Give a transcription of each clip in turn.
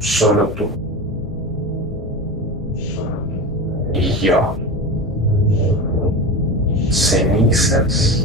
Solo tú. Y yo. Cenizas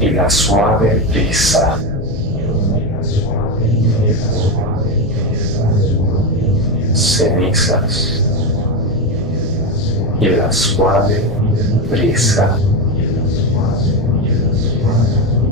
y la suave brisa. Cenizas y la suave brisa.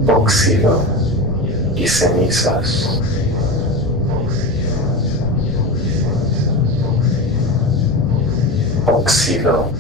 Óxido y cenizas. Óxido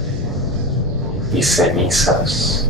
y cenizas.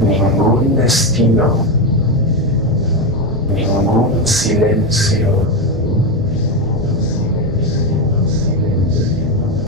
Ningún destino, ningún silencio.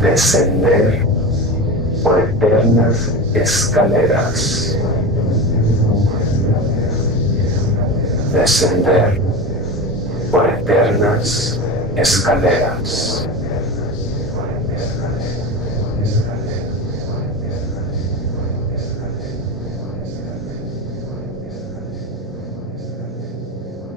Descender por eternas escaleras. Descender por eternas escaleras.